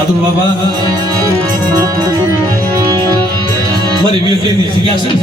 આતુર બાબા. મારી વીરડીની જગ્યા છે ને?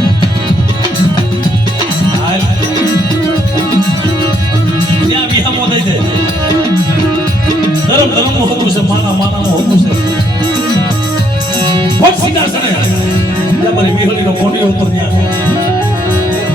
હાલ. ત્યાં વિહામો દઈ દે ધર્મ ધર્મનું હતું છે, માના માના નું હતું છે. પણ સીધા સણે ત્યાં મારી વિહળીનો મોટી હતો ત્યાં.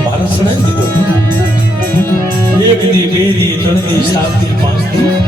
ભારત સણે દીધો. એક દી, બે દી, ત્રણ દી, સાત દી, પાંચ દી.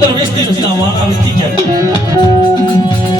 પંદર વીસ દિવસ ના વાણા વીતી ગયા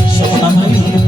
સપનામાં આવ્યું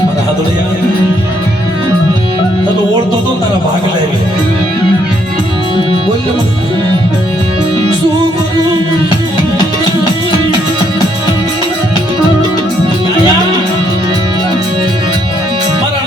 મારા હાથોડી તને ઓળતો તો તારા ભાગ લાવી બોલ ને શું કરું? આયા. મારા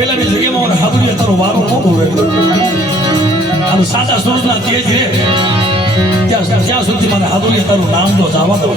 પેલાની જગ્યામાં મને હાથોડી તારો વારો નહોતો રહેતો અને સાદા સુરતના તેજ રે ત્યાં જ્યાં સુધી મને હાથોડિયા તારું નામ તો જવા દો.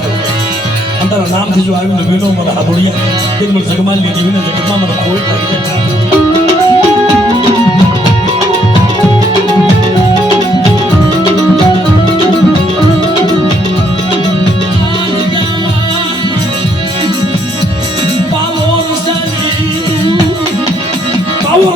અને તારા નામથી જો આવીને બેનો મને હાદુરિયા તે મને જગમાલની જીવીને જગતમાં મને કોઈ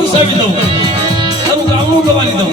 રસાવી દઉં તારું ગામડું ગવાની દઉં.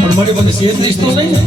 પણ મારી મને સેત્રીસ તો નહીં.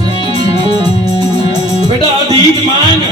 બેટા અઢી માંગ.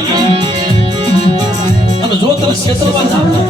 અને જો તમે ક્ષેત્રમાં જાવ ને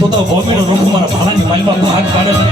તો તો ભૂમિનો રોગ મારા ભાડાની માલમાં ભાગ પાડે ને.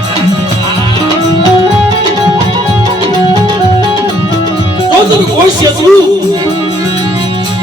જો તમે કોઈ ક્ષેત્રું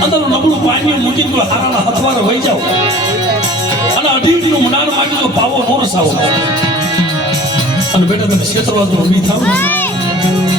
અંદર નબળું પાણી મૂકીને જો હારાના હથવારે વહી જાઓ પાવો નો રસાવો અને બેટા, તમે ક્ષેત્રવાદ ઊભી થાવ? ને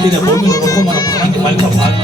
તેને ભૂમિનો રોગો મારા ભાડાની માલમાં ભાગ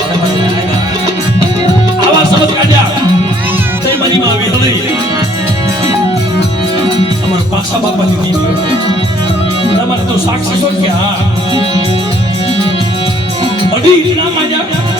આવા સમજ કાઢ્યા. તે મારી માં આવી હળી અમારા પાસા બાપાની દીવી તમારે તો સાક્ષી છો કે હા. અઢી ના માજા કારણ.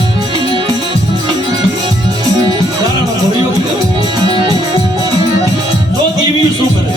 જો દેવી શું કરે?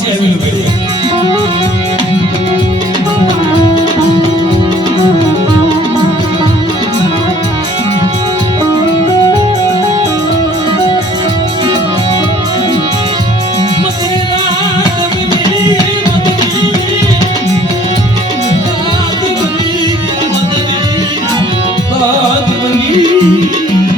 થયેલા પાસે આવીને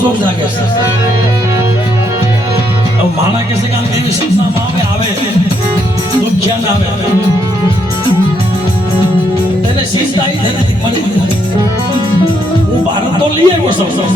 શોખ જાગે છે. હવે માણા કે છે કે આમ સપનામાં આવે આવે. દુખ્યા ના આવે. તેને ચિંતા આવી થઈ નથી મળી હું ભારત તો લઈ આવ્યો સૌ સૌ.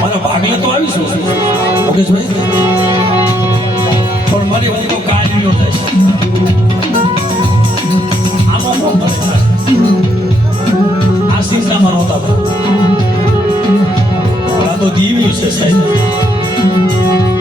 મારા ભાગલે તો આવીશું મુકેશભાઈ પણ મારી વાત તો કાઢ્યો થાય આમાં છે? આ સીસામાં નહોતા ભાઈ. પણ આ તો દીવી છે સાહેબ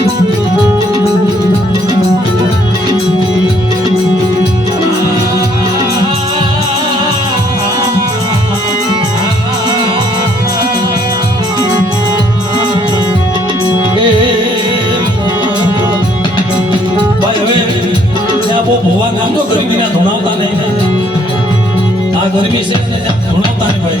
ગરમી છે ને ભણાવતા ને ભાઈ.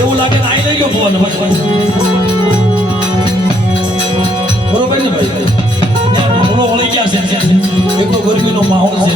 એવું લાગે ને આવી લઈ ગયો ફોન બરોબર ને ભાઈ? ભણો વળી ગયા છે એટલો ગરમીનો માહોલ છે.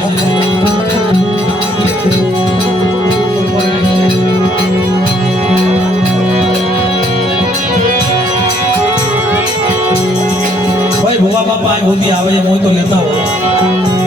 ભાઈ, ભોવા બાપા આ હોતી આવે એમ હોય તો લેતા હોય.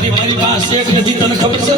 મારી મારી પાસે એક નથી, તને ખબર છે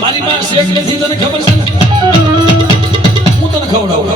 મારી પાસે એક નથી, તને ખબર છે હું તને ખવડાવું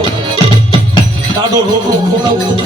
ટાઢો રોટલો ખવડાવું.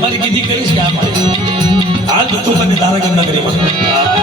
મારી કીધી કરીશ કે મારી. હાલ તું મને તારા નગરીમાં હાલ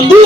বন্ধু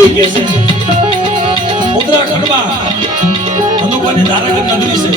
કેવી કે છે. ઉત્તરાખંડમાં હનુમાનની ધારાગઢ નગરી છે.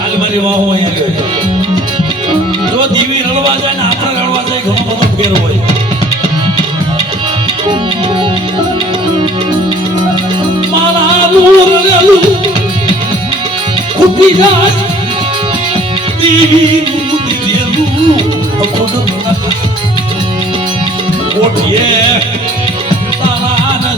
હાલ મારી વાહો અહીંયા. જો દીવી રળવા જાય ને આપણે રળવા જાય, ઘણો બધો ફેર હોય. મારા જાય.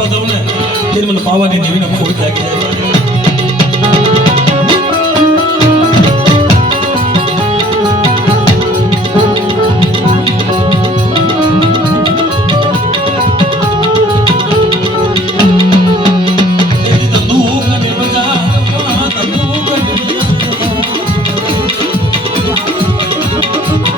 ખૂટવા દઉં ને તે મને પાવાની દેવીને ખોટ લાગી જાય.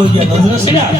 જોઈ ગયા નજરે સડ્યા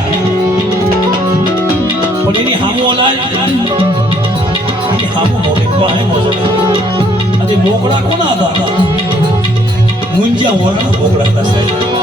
પણ એની હામો હલાય એની હામો લે વાહે નો અને બોકડા કોના હતા? મુંજ્યા વરણ બોકડા હતા સાહેબ.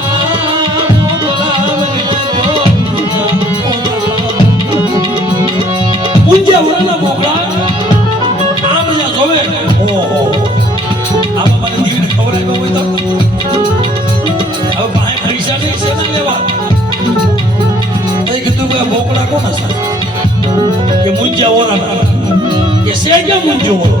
મુંજો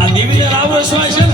આ દેવીને રામ રસવાય છે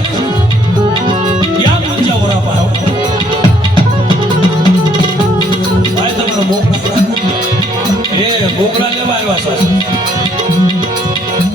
ક્યાં મુંજા ઓરા પાડો ભાઈ, તમારો બોકડા એ બોકડા લેવા આવ્યા સાહેબ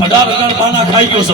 અઢાર અઢાર પાના ખાઈ ગયો છો.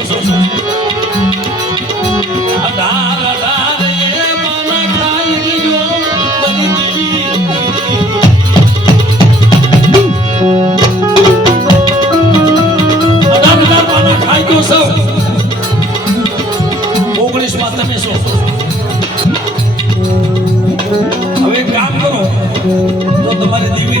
જો તમારી દેવી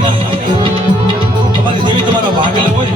તમારી દેવી તમારા ભાગલે હોય,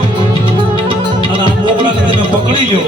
અને આ બોકડાને તમે પકડી લો,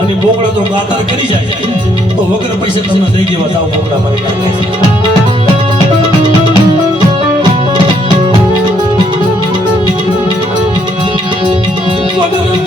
અને બોકડા તો ગાતાર કરી જાય, તો વગર પૈસે તમને દઈ દેવા જાવ બોકડા મારી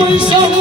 પૈસા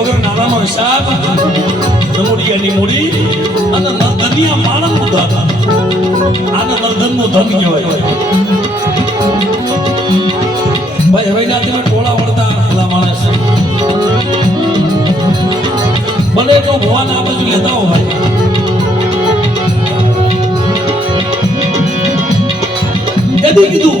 કદી કીધું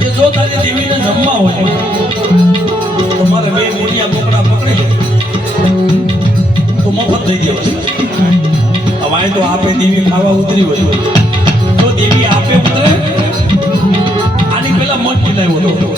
કે જો તારી દેવીને જમવા હોય, તો મારે બે મોટિયા બોકડા પકડી લે. તો મફત થઈ ગયો અમારે તો આપે દેવી ખાવા ઉતરી હોય. જો દેવી આપે ઉતરે, આની પેલા મઠ પીલાવ્યો હતો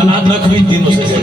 અને આ નખ વિનતીનો છે.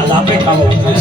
આજ આપે ખાવા ઉતરે.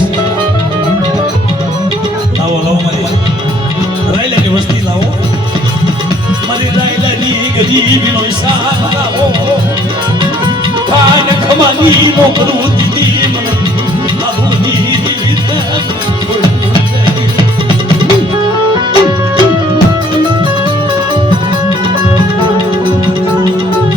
લાવો લાવો, મારી. રાયલાની વસ્તી લાવો. મારી રાયલાની ગરીબીનો હિસાબ લાવો કાન ખમાની મોકરું દીદી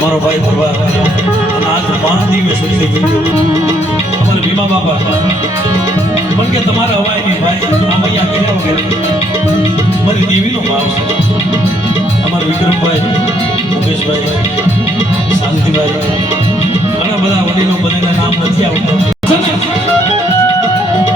મારો ભાઈ ભગવાન અને આજ મહાદેવે સુધી અમારે ભીમા બાપા પણ કે તમારા હવાય નહીં ભાઈ. આમ અહીંયા ગયા વગર મારી દેવીનો ભાવ છે. અમારા વિક્રમભાઈ, મુકેશભાઈ, શાંતિભાઈ, ઘણા બધા વડીલો બધાના નામ નથી આવતા?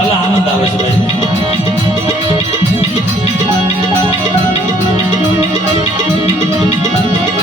અલા આનંદ આવે છે ભાઈ.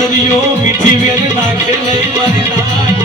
દરિયો મીઠી વેલ નાખે લઈ મારી નાક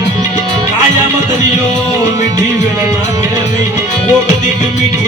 કાયમ દરિયો મીઠી વેલ નાખે લઈ. કોક દીક મીઠી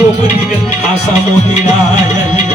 ডুব দিবেন আশা মহিলায়